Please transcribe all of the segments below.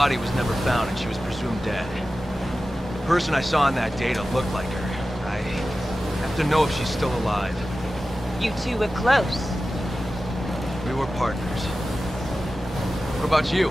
body was never found and she was presumed dead. The person I saw in that data looked like her. I have to know if she's still alive. You two were close. We were partners. What about you?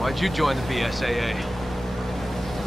Why'd you join the BSAA?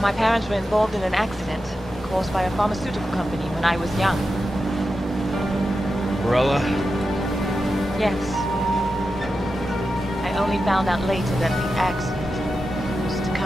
My parents were involved in an accident caused by a pharmaceutical company when I was young. Umbrella? Yes. I only found out later that the accident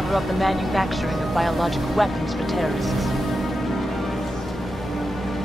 cover up the manufacturing of biological weapons for terrorists.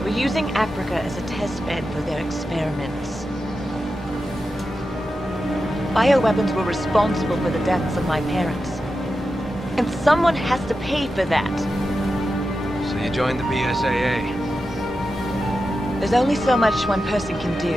We're using Africa as a test bed for their experiments. Bioweapons were responsible for the deaths of my parents. And someone has to pay for that. So you joined the BSAA? There's only so much one person can do.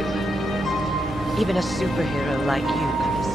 Even a superhero like you, Chris.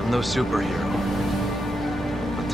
I'm no superhero.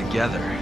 Together,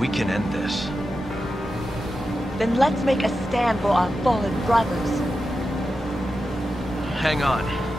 we can end this. Then let's make a stand for our fallen brothers. Hang on.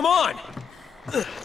Come on!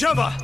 Sheva!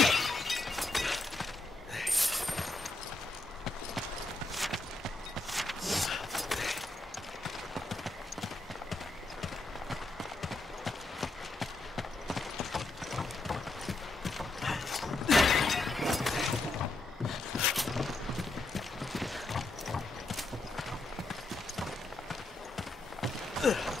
Ugh.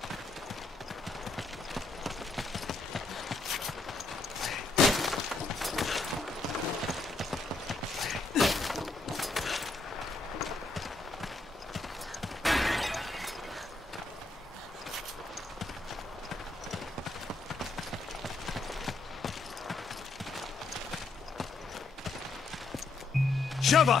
Sheva!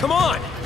Come on!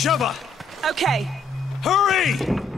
Sheva! Okay. Hurry!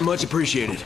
Much appreciated.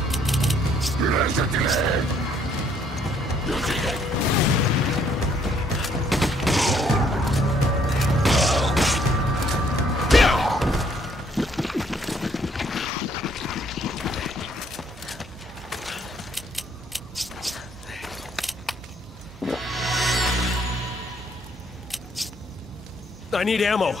I need ammo.